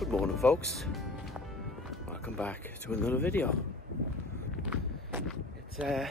Good morning folks. Welcome back to another video. It's uh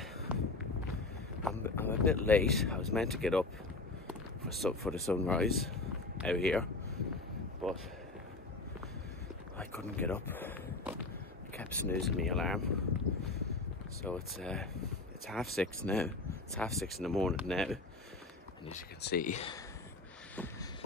I'm, I'm a bit late. I was meant to get up for for the sunrise out here, but I couldn't get up. I kept snoozing my alarm. So it's uh it's half six now. It's half six in the morning now. And as you can see,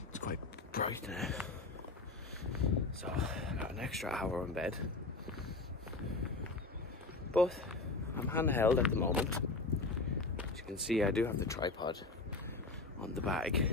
it's quite bright now. So I got an extra hour in bed. But I'm handheld at the moment. As you can see, I do have the tripod on the bag.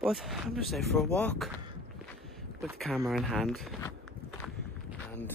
But I'm just out for a walk with the camera in hand. And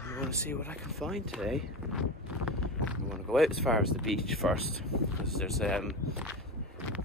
I want to see what I can find today. I want to go out as far as the beach first because there's um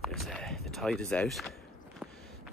there's uh, the tide is out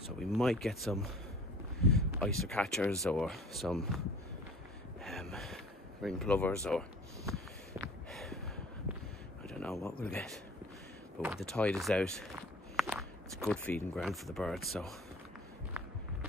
so we might get some oyster catchers or some um, ring plovers or I don't know what we'll get. But when the tide is out, it's good feeding ground for the birds. So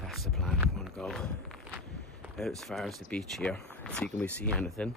that's the plan. I'm gonna go out as far as the beach here see can we see anything.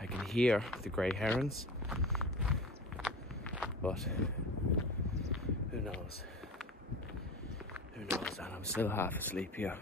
I can hear the grey herons, but still half asleep here.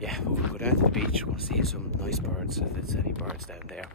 Yeah, but we'll go down to the beach. We'll see some nice birds, if there's any birds down there,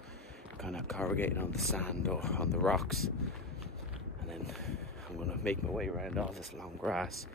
kind of corrugating on the sand or on the rocks. And then I'm gonna make my way around all this long grass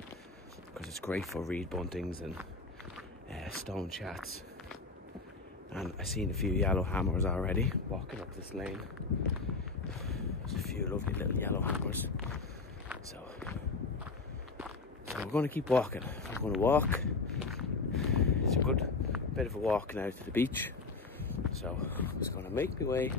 because it's great for reed buntings and uh, stone chats. And I've seen a few yellow hammers already walking up this lane. There's a few lovely little yellow hammers. We're going to keep walking. We're going to walk. It's a good bit of a walk now to the beach. So I'm just going to make my way.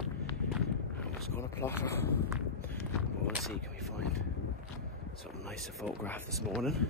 I'm just going to plot her. We want to see can we find something nice to photograph this morning.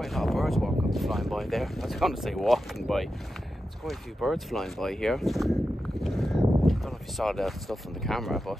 quite a lot of birds walking flying by there. I was going to say walking by. There's quite a few birds flying by here. I don't know if you saw that stuff on the camera, but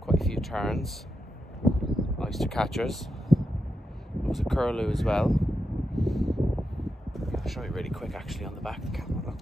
quite a few terns, oyster catchers. There was a curlew as well. I'll show you really quick actually on the back of the camera. Look.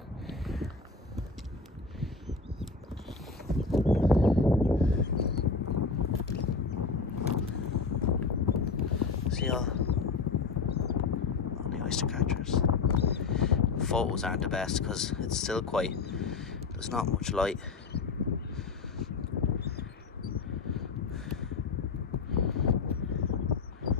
See all on the oyster catchers. Photos aren't the best because it's still quite, there's not much light.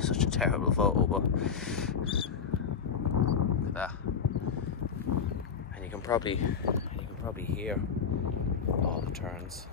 Such a terrible photo, but look at that. And you can probably, you can probably hear all the terns.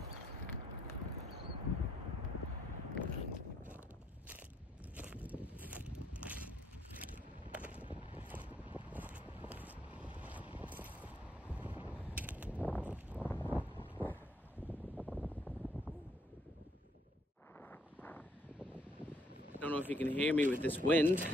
don't know if you can hear me with this wind,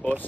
but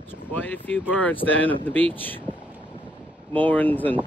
there's quite a few birds down at the beach. Morans and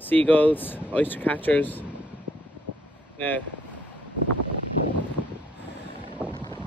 seagulls, oyster catchers. Now,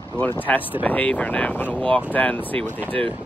I'm going to test the behaviour now. I'm going to walk down and see what they do.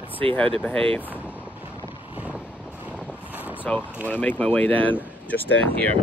Let's see how they behave. So I'm gonna make my way down, just down here.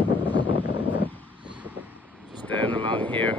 Just down along here.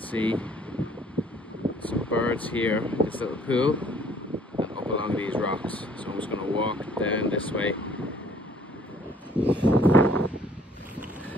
See some birds here, this little pool, and up along these rocks. So I'm just gonna walk down this way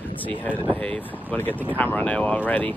and see how they behave. I'm gonna get the camera now already.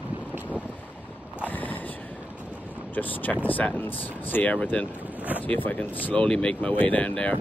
Just check the settings, see everything, see if I can slowly make my way down there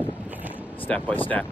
step by step,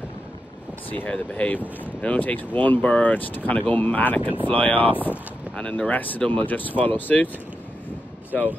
see how they behave. It only takes one bird to kind of go manic and fly off, and then the rest of them will just follow suit. So,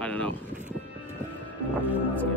I don't know.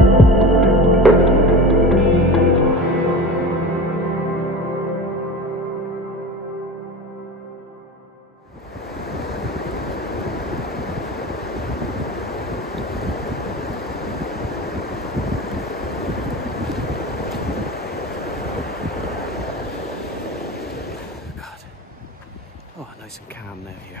Oh, nice and calm now here.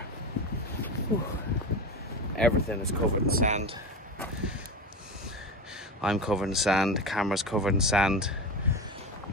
Whew. Everything is covered in sand. I'm covered in sand, the camera's covered in sand,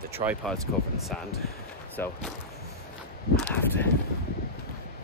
the tripod's covered in sand. So I'll have to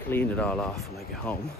clean it all off when I get home.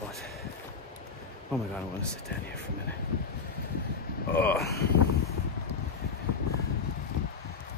But oh my god, I want to sit down here for a minute. Oh.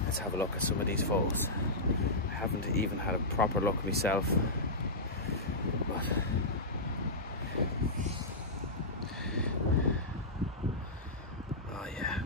Let's have a look at some of these photos. Haven't even had a proper look myself. But oh yeah.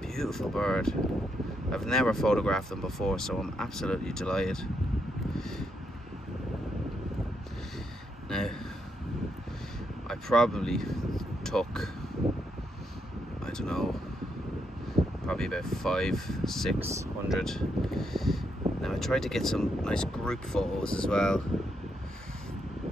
Beautiful bird. I've never photographed them before, so I'm absolutely delighted. Now, I probably took I don't know, probably about five, six hundred. Now I tried to get some nice group photos as well.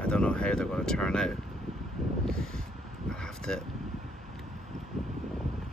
I don't know how they're going to turn out. I'll have to.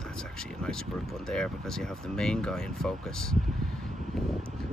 That's actually a nice group one there because you have the main guy in focus.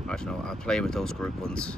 I don't know. I'll play with those group ones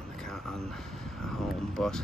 on the cat on at home, but.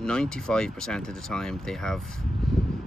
95% of the time they have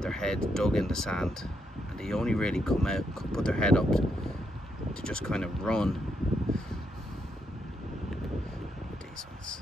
their head dug in the sand and they only really come out, put their head up to just kind of run. These ones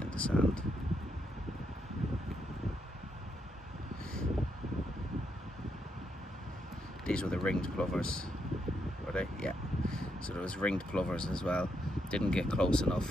in the sand. These were the ringed plovers, were they? Yeah. So there was ringed plovers as well. Didn't get close enough,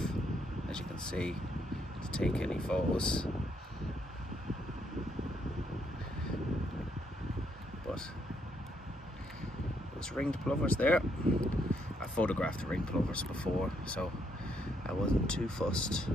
as you can see to take any photos. But ringed plovers there. I photographed the ringed plovers before, so I wasn't too fussed.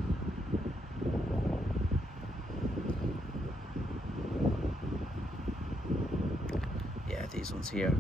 Yeah, these ones here.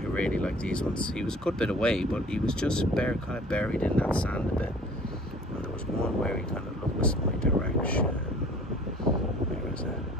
I really like these ones. He was a good bit away, but he was just bare, kind of buried in that sand a bit. And there was one where he kind of looks my direction. Where is it?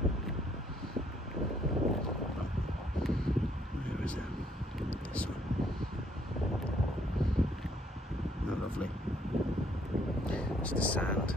lovely. It's the sand,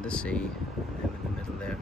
the sea, and in the middle there.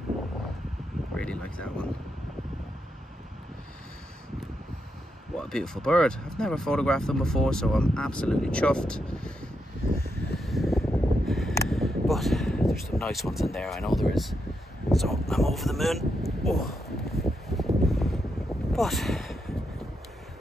Really like that one. What a beautiful bird. I've never photographed them before, so I'm absolutely chuffed. But there's some nice ones in there, I know there is. So I'm over the moon. Oh. But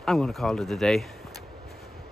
I'm going to call it a day.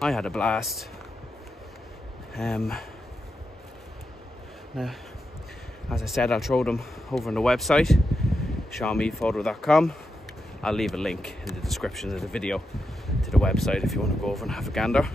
I had a blast. Um, now, as I said, I'll throw them over on the website, seanmeadephoto.com. I'll leave a link in the description of the video to the website if you want to go over and have a gander.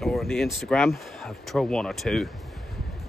Or on the Instagram, I'll throw one or two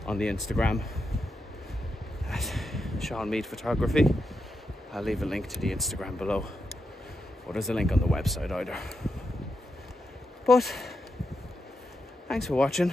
on the Instagram at Sean Meade Photography. I'll leave a link to the Instagram below. Or there's a link on the website either. But thanks for watching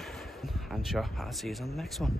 and sure I'll see you on the next one.